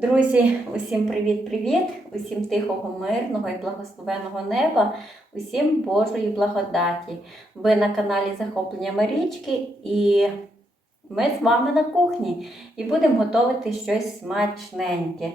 Друзі, усім привіт-привіт! Усім тихого, мирного і благословеного неба, усім Божої благодаті. Ви на каналі Захоплення Марічки і ми з вами на кухні і будемо готувати щось смачненьке.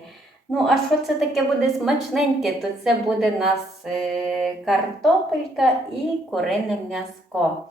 Ну, а що це таке буде смачненьке? То це буде у нас е, картопелька і курине м'яско.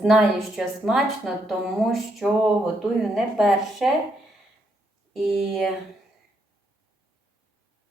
Знаю, що смачно, тому що готую не перше. І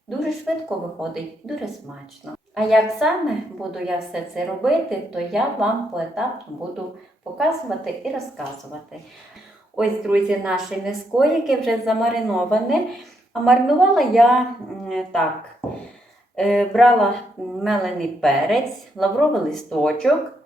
дуже швидко виходить, дуже смачно. А як саме буду я все це робити, то я вам поетапно буду показувати і розказувати. Ось, друзі, наше м'яско, яке вже замариноване. А маринувала я так, е, брала мелений перець, лавровий листочок,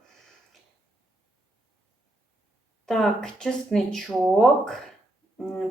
так, чесничок,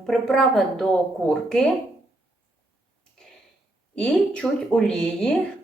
приправа до курки і чуть олії,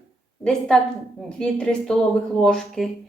десь так 2-3 столових ложки,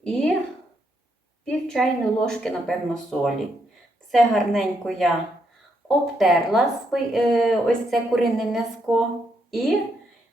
і пів чайної ложки, напевно, солі. Все гарненько я обтерла е, ось це курине м'яско, і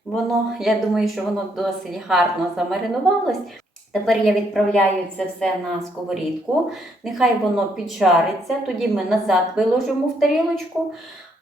воно, я думаю, що воно досить гарно замаринувалось. Тепер я відправляю це все на сковорідку. Нехай воно піджариться, тоді ми назад виложимо в тарілочку.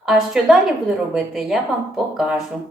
А що далі буду робити, я вам покажу.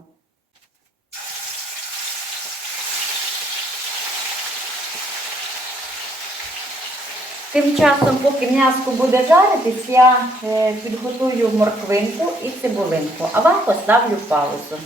Тим часом, поки м'яско буде жаритись, я е, підготую морквинку і цибулинку, а вам поставлю паузу.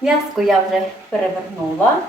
М'яско я вже перевернула.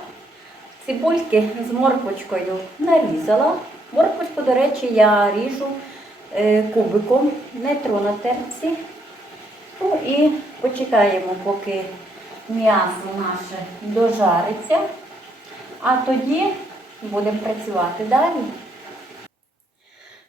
Цибульки з морквочкою нарізала. Морквочку, до речі, я ріжу е, кубиком, не на терці. Ну і почекаємо, поки м'ясо наше дожариться, а тоді будемо працювати далі.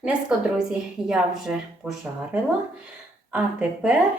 М'яско, друзі, я вже пожарила, а тепер,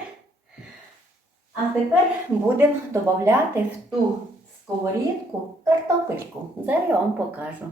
а тепер будемо додати в ту сковорідку картопельку. Зараз я вам покажу.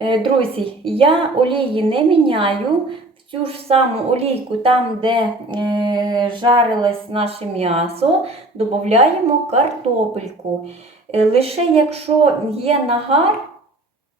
Е, Друзі, я олії не міняю. В цю ж саму олійку, там, де е, жарилось наше м'ясо, додаємо картопельку. Е, лише якщо є нагар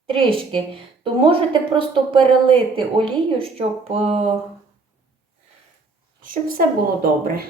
трішки, то можете просто перелити олію, щоб, щоб все було добре.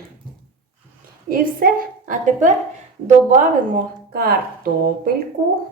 І все. А тепер додамо картопельку.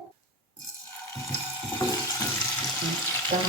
Так.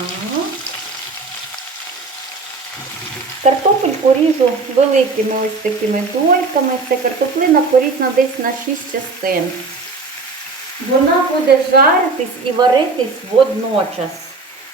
Картопельку ріжу великими ось такими дольками. Це картоплина порізана десь на 6 частин. Вона буде жаритись і варитись водночас.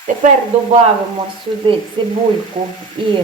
Тепер додамо сюди цибульку і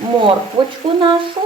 морквочку нашу.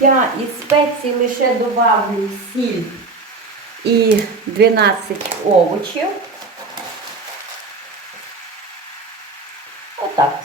Я із спецій лише добавлю сіль і 12 овочів. Отак.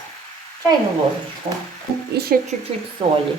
Чайну ложечку. І ще чуть-чуть солі.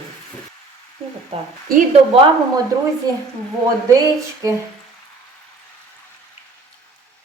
І отак. І додамо, друзі, водички.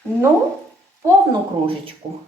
Ну, повну кружечку.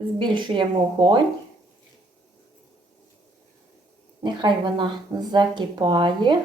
Збільшуємо огонь. Нехай вона закипає.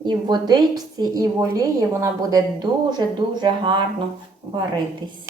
І в водичці, і в олії вона буде дуже-дуже гарно варитись.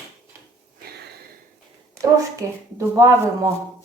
Трошки додамо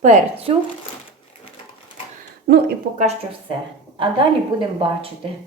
перцю. Ну і поки що все. А далі будемо бачити.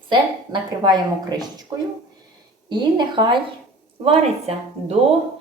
Все накриваємо кришечкою і нехай вариться до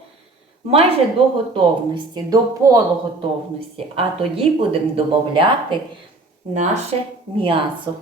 майже до готовності, до полуготовності. А тоді будемо додати наше м'ясо.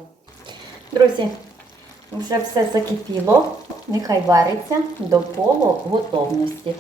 Друзі, вже все закипіло, нехай вариться до полуготовності.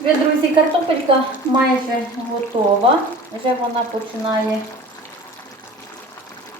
Друзі, картопелька майже готова. Вже вона починає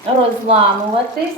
розламуватись.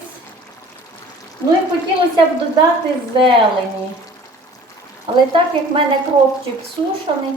Ну і хотілося б додати зелені. Але так як в мене кропчик сушений,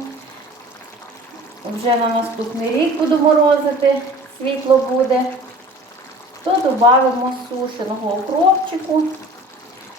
вже на наступний рік буду морозити, світло буде, то додамо сушеного укропчику,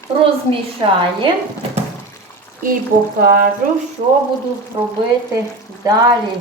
розмішаємо і покажу, що буду робити далі.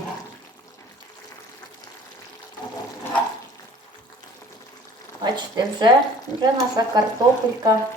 Бачите, вже, вже наша картопелька,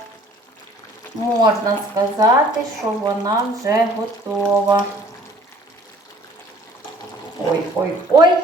можна сказати, що вона вже готова. Ой, ой, ой.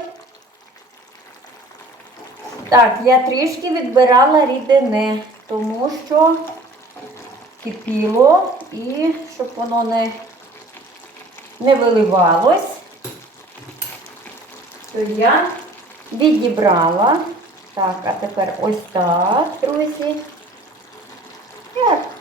Так, я трішки відбирала рідини, тому що кипіло і щоб воно не, не виливалось, то я відібрала. Так, а тепер ось так, друзі.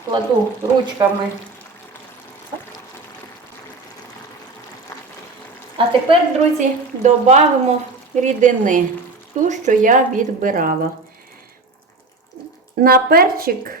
Кладу ручками. А тепер, друзі, додамо рідини, ту, що я відбирала. На перчик,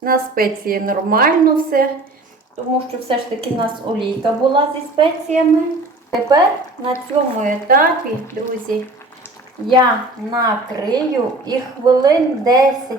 на спеції нормально все, тому що все ж таки в нас олійка була зі спеціями. Тепер на цьому етапі, друзі, я накрию і хвилин 10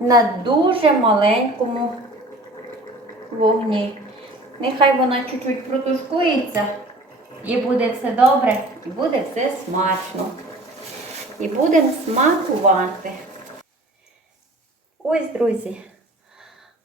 на дуже маленькому вогні. Нехай вона чуть-чуть протушкується, і буде все добре, і буде все смачно. І будемо смакувати. Ось, друзі,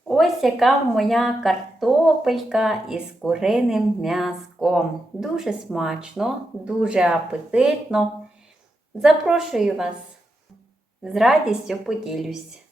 ось яка моя картопелька із куриним м'язком. Дуже смачно, дуже апетитно. Запрошую вас, з радістю поділюсь.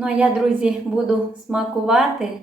Ну, а я, друзі, буду смакувати.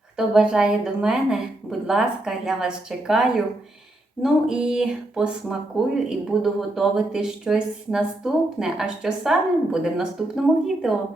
Хто бажає до мене, будь ласка, я вас чекаю. Ну і посмакую і буду готувати щось наступне. А що саме буде в наступному відео?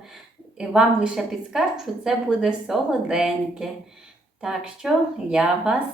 І вам лише підскажу, це буде солоденьке. Так що я вас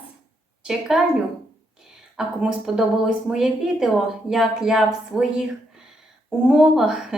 чекаю. А кому сподобалось моє відео, як я в своїх умовах,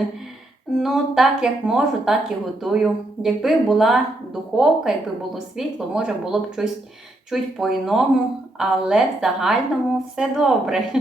ну так як можу, так і готую. Якби була духовка, якби було світло, може було б щось чуть по-іному, але в загальному все добре.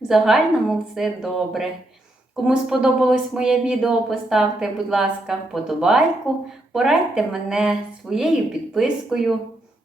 В загальному все добре. Кому сподобалось моє відео, поставте, будь ласка, вподобайку, порадьте мене своєю підпискою,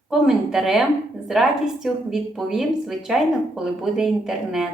коментарем. З радістю відповім, звичайно, коли буде інтернет.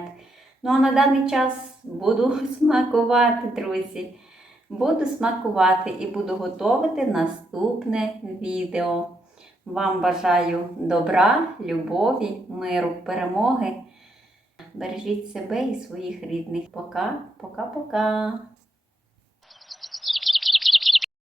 Ну а на даний час буду смакувати, друзі. Буду смакувати і буду готувати наступне відео. Вам бажаю добра, любові, миру, перемоги. Бережіть себе і своїх рідних. Пока, пока-пока.